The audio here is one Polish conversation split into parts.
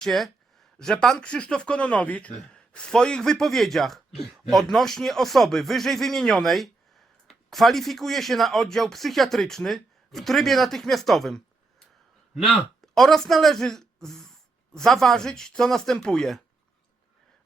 się, że pan Krzysztof Kononowicz w swoich wypowiedziach odnośnie osoby wyżej wymienionej kwalifikuje się na oddział psychiatryczny w trybie natychmiastowym No, oraz należy z- zaważyć, co następuje.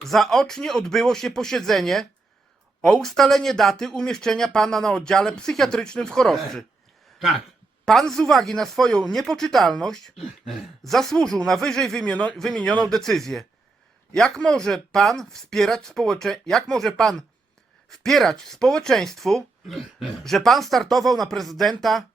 Zaocznie odbyło się posiedzenie o ustalenie daty umieszczenia pana na oddziale psychiatrycznym w Choroszczy. tak. Pan z uwagi na swoją niepoczytalność zasłużył na wyżej wymieniono, wymienioną decyzję. Jak może pan wspierać społecze... Jak może pan społeczeństwu, że pan startował na prezydenta,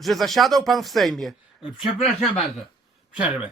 że zasiadał pan w Sejmie? Przepraszam bardzo. Przerwę.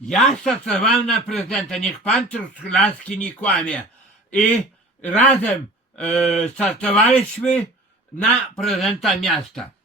Ja stosowałem na prezydenta, niech pan Truskolaski nie kłamie. I razem e, startowaliśmy na prezydenta miasta.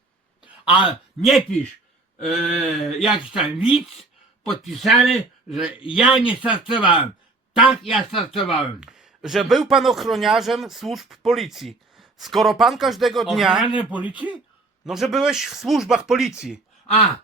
A nie pisz e, jakiś tam widz podpisany, że ja nie startowałem. Tak, ja startowałem. Że był pan ochroniarzem służb policji. Skoro pan każdego dnia. Ochrony policji? No, że byłeś w służbach policji. A,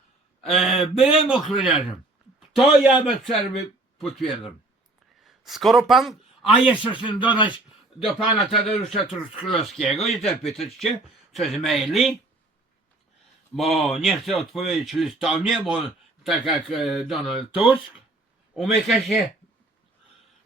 e, byłem ochroniarzem. To ja bez przerwy potwierdzam. Skoro pan. A jeszcze chcę dodać do pana Tadeusza Truskolaskiego i zapytać cię przez maili, bo nie chcę odpowiedzieć listownie, bo tak jak e, Donald Tusk, umyka się.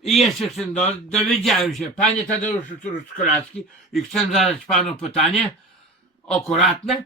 I jeszcze chcę, do, dowiedziałem się, panie Tadeuszu Truskolacki, i chcę zadać panu pytanie akuratne,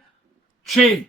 czy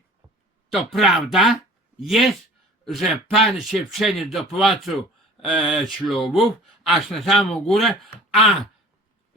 to prawda jest, że pan się przeniósł do pałacu e, ślubów, aż na samą górę, a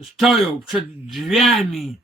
stoją przed drzwiami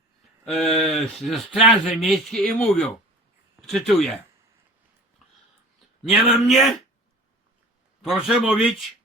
e, ze straży miejskiej i mówią, cytuję, nie ma mnie, proszę mówić,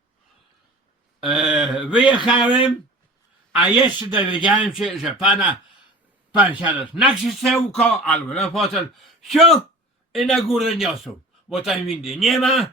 e, wyjechałem, a jeszcze dowiedziałem się, że pana, pan siada na krzesełko albo na fotel, siu i na górę niosą, bo tam windy nie ma,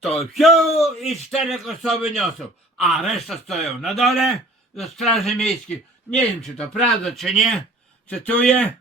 to siu i czterech osoby niosą, a reszta stoją na dole ze straży miejskiej. Nie wiem, czy to prawda, czy nie, cytuję,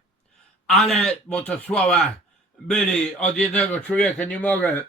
ale, bo to słowa byli od jednego człowieka, nie mogę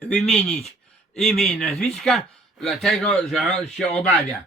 wymienić imię i nazwiska, dlatego, że on się obawia,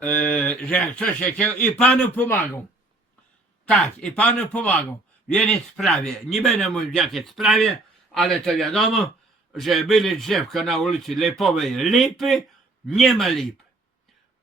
yy, że jak coś takiego i panu pomagą. Tak, i panu pomagą w jednej sprawie. Nie będę mówił w jakiej sprawie, ale to wiadomo, że byli drzewka na ulicy Lepowej Lipy, nie ma lip.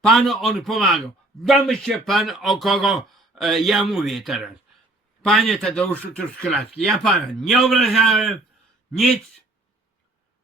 Panu on pomagał. Domyśl się pan, o kogo e, ja mówię teraz. Panie Tadeuszu Truskolaski, ja pana nie obrażałem, nic.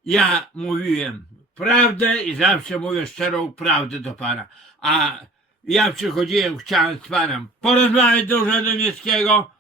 Ja mówiłem prawdę i zawsze mówię szczerą prawdę do pana. A ja przychodziłem, chciałem z panem porozmawiać do Urzędu Miejskiego.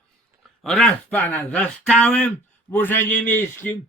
Raz pana zastałem w Urzędzie Miejskim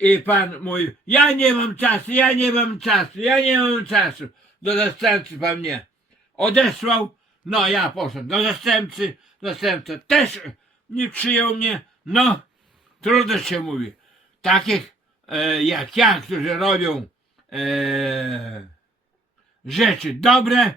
i pan mówi, ja nie mam czasu, ja nie mam czasu, ja nie mam czasu. Do zastępcy pan mnie odesłał, no ja poszedłem do zastępcy, zastępca też nie przyjął mnie, no trudno się mówi. Takich e, jak ja, którzy robią e, rzeczy dobre,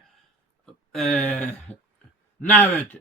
e, nawet e,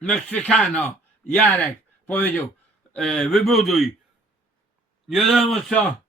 Meksykano Jarek powiedział, e, wybuduj nie wiadomo co,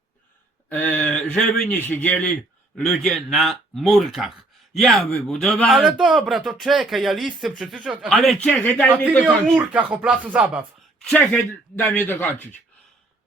e, żeby nie siedzieli ludzie na murkach. Ja wybudowałem, Ale ale, dobra, to czekaj, ja listę przeczytam. A, czekaj, daj a ty mi o dokończyć. murkach, o placu zabaw. Czekaj, daj mi dokończyć.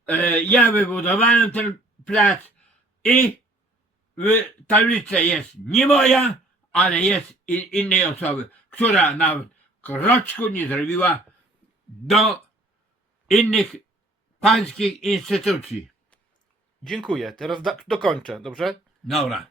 E, ja wybudowałem ten plac i wy, tablica jest nie moja, ale jest i, innej osoby, która nawet kroczku nie zrobiła do innych pańskich instytucji. Dziękuję. Teraz da, dokończę, dobrze? Dobra.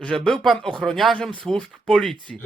Że był pan ochroniarzem służb policji.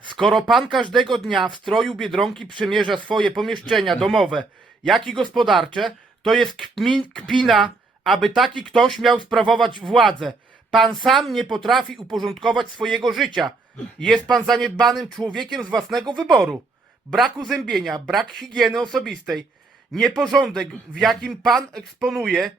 Skoro pan każdego dnia w stroju biedronki przymierza swoje pomieszczenia domowe, jak i gospodarcze, to jest kmin, kpina, aby taki ktoś miał sprawować władzę. Pan sam nie potrafi uporządkować swojego życia. Jest pan zaniedbanym człowiekiem z własnego wyboru. Brak uzębienia, brak higieny osobistej, nieporządek, w jakim pan eksponuje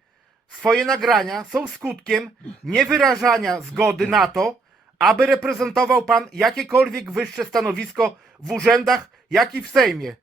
swoje nagrania, są skutkiem niewyrażania zgody na to, aby reprezentował pan jakiekolwiek wyższe stanowisko w urzędach, jak i w Sejmie.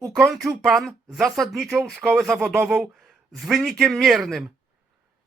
Ukończył pan zasadniczą szkołę zawodową z wynikiem miernym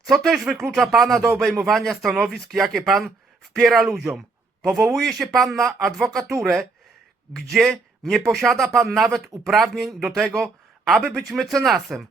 co też wyklucza pana do obejmowania stanowisk, jakie pan wpiera ludziom. Powołuje się pan na adwokaturę, gdzie nie posiada pan nawet uprawnień do tego, aby być mecenasem.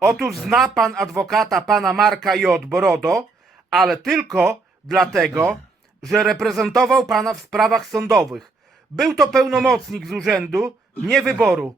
Otóż zna pan adwokata pana Marka J. Borodo, ale tylko dlatego, że reprezentował pana w sprawach sądowych. Był to pełnomocnik z urzędu, nie wyboru.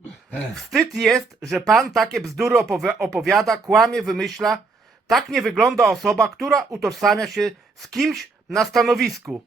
Wstyd jest, że pan takie bzdury opowi- opowiada, kłamie, wymyśla. Tak nie wygląda osoba, która utożsamia się z kimś na stanowisku.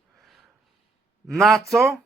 Na co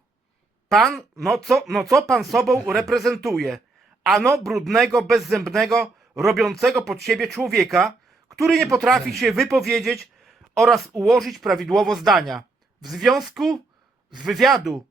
pan, no co, no co pan sobą reprezentuje? Ano brudnego, bezzębnego, robiącego pod siebie człowieka, który nie potrafi się wypowiedzieć oraz ułożyć prawidłowo zdania. W związku z wywiadu,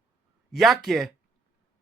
jakie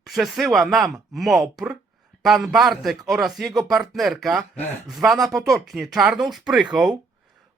przesyła nam MOPR, pan Bartek oraz jego partnerka, zwana potocznie Czarną Szprychą,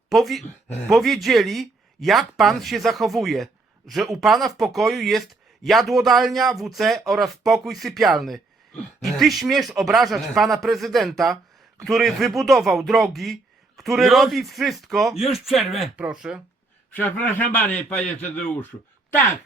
powie powiedzieli, jak pan się zachowuje, że u pana w pokoju jest jadłodalnia, WC oraz pokój sypialny. I ty śmiesz obrażać pana prezydenta, który wybudował drogi, który Już? robi wszystko. Już przerwę. Proszę. Przepraszam bardzo, panie Tadeuszu. Tak,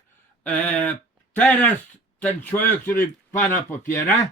e, teraz ten człowiek, który pana popiera,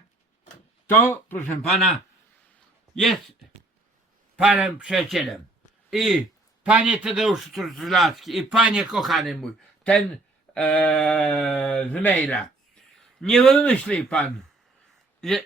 to, proszę pana, jest panem przyjacielem. I panie Tadeuszu Truszlacki, i panie kochany mój, ten e, z maila, nie wymyśli pan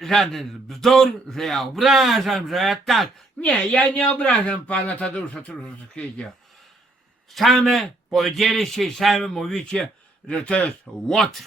żaden bzdur, że ja obrażam, że ja tak. Nie, ja nie obrażam pana Tadeusza Truszlackiego same powiedzieliście i same mówicie, że to jest Łotr.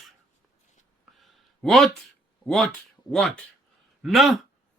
Łotr, Łotr, Łotr. No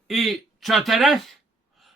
i co teraz?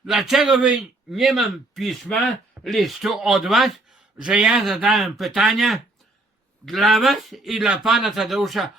Dlaczego wy nie mam pisma, listu od was, że ja zadałem pytania dla was i dla pana Tadeusza,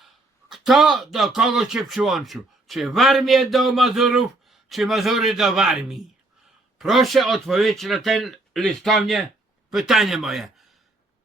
kto do kogo się przyłączył? Czy Warmię do Mazurów, czy Mazury do Warmii? Proszę odpowiedzieć na ten listownie pytanie moje.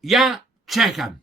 Ja czekam,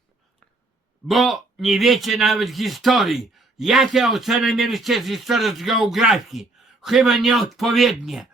bo nie wiecie nawet historii. Jakie oceny mieliście z historii z geografii? Chyba nieodpowiednie.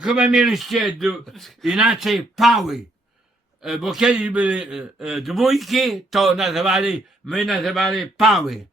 Chyba mieliście inaczej pały. E, Bo kiedyś były e, e, dwójki, to nazywali, my nazywali pały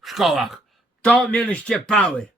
w szkołach. To mieliście pały.